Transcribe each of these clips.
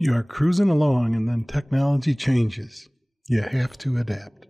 You are cruising along and then technology changes. You have to adapt.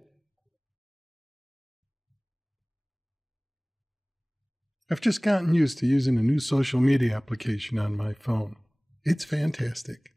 I've just gotten used to using a new social media application on my phone. It's fantastic.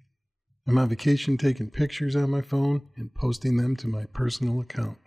I'm on vacation taking pictures on my phone and posting them to my personal account.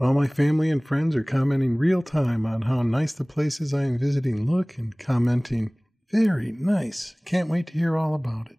All my family and friends are commenting real time on how nice the places I am visiting look and commenting, very nice. Can't wait to hear all about it.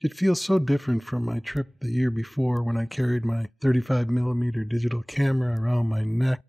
It feels so different from my trip the year before when I carried my 35mm digital camera around my neck,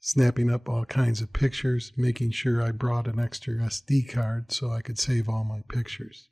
snapping up all kinds of pictures, making sure I brought an extra SD card so I could save all my pictures.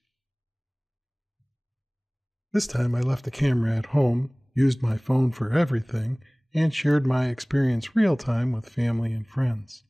This time I left the camera at home, used my phone for everything, and shared my experience real time with family and friends.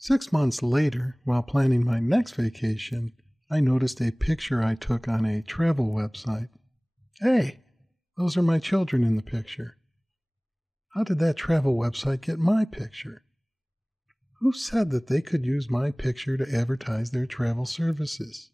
Six months later, while planning my next vacation, I noticed a picture I took on a travel website. Hey, those are my children in the picture. How did that travel website get my picture? Who said that they could use my picture to advertise their travel services?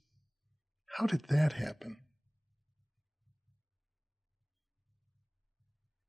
How did that happen?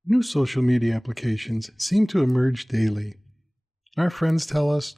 New social media applications seem to emerge daily. Our friends tell us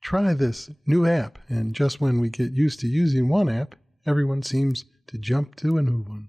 try this new app, and just when we get used to using one app, everyone seems to jump to a new one,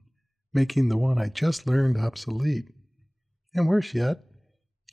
making the one I just learned obsolete. And worse yet,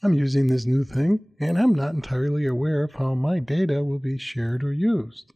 I'm using this new thing, and I'm not entirely aware of how my data will be shared or used.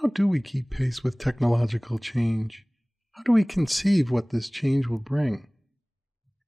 How do we keep pace with technological change? How do we conceive what this change will bring?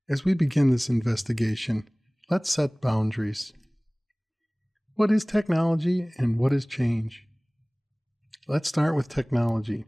As we begin this investigation, let's set boundaries. What is technology and what is change? Let's start with technology.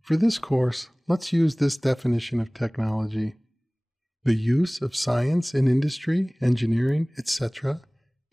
For this course, let's use this definition of technology the use of science in industry, engineering, etc.,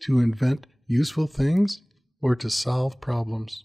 to invent useful things or to solve problems.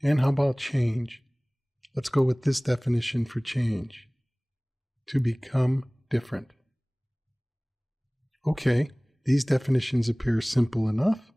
And how about change? Let's go with this definition for change to become different. Okay, these definitions appear simple enough,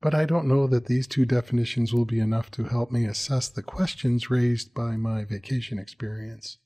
but I don't know that these two definitions will be enough to help me assess the questions raised by my vacation experience.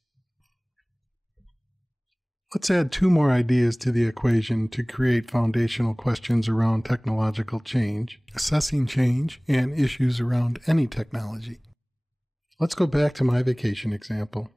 Let's add two more ideas to the equation to create foundational questions around technological change, assessing change, and issues around any technology. Let's go back to my vacation example.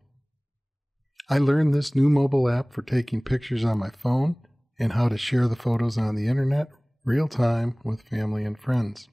I learned this new mobile app for taking pictures on my phone and how to share the photos on the internet real time with family and friends.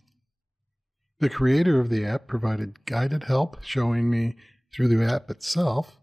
The creator of the app provided guided help showing me through the app itself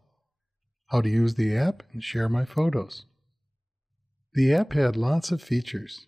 how to use the app and share my photos. The app had lots of features.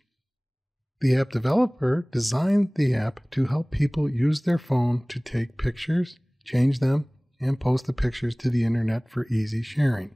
The app developer designed the app to help people use their phone to take pictures, change them, and post the pictures to the internet for easy sharing.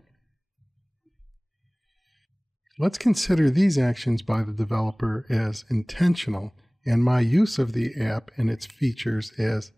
Let's consider these actions by the developer as intentional and my use of the app and its features as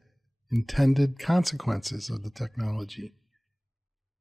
intended consequences of the technology.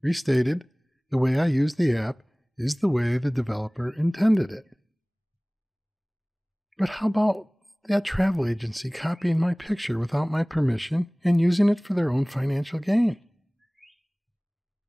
Restated, the way I use the app is the way the developer intended it. But how about that travel agency copying my picture without my permission and using it for their own financial gain?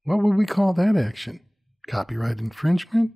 What would we call that action? Copyright infringement?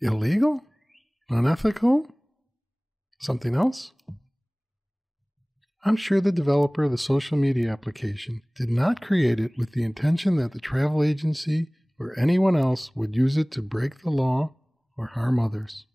Illegal, unethical, something else? I'm sure the developer of the social media application did not create it with the intention that the travel agency or anyone else would use it to break the law or harm others.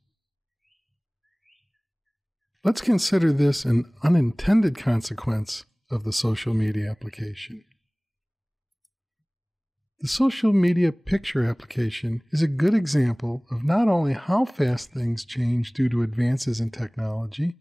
Let's consider this an unintended consequence of the social media application. The social media picture application is a good example of not only how fast things change due to advances in technology,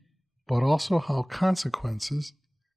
but also how consequences,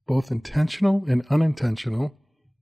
both intentional and unintentional,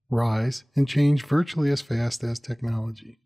rise and change virtually as fast as technology.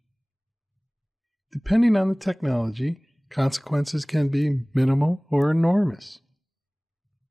Depending on the technology, consequences can be minimal or enormous.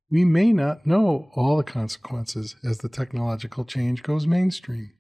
We may not know all the consequences as the technological change goes mainstream.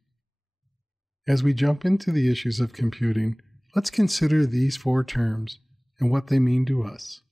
As we jump into the issues of computing, let's consider these four terms and what they mean to us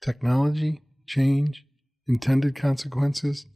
technology, change, intended consequences,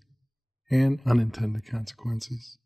and unintended consequences.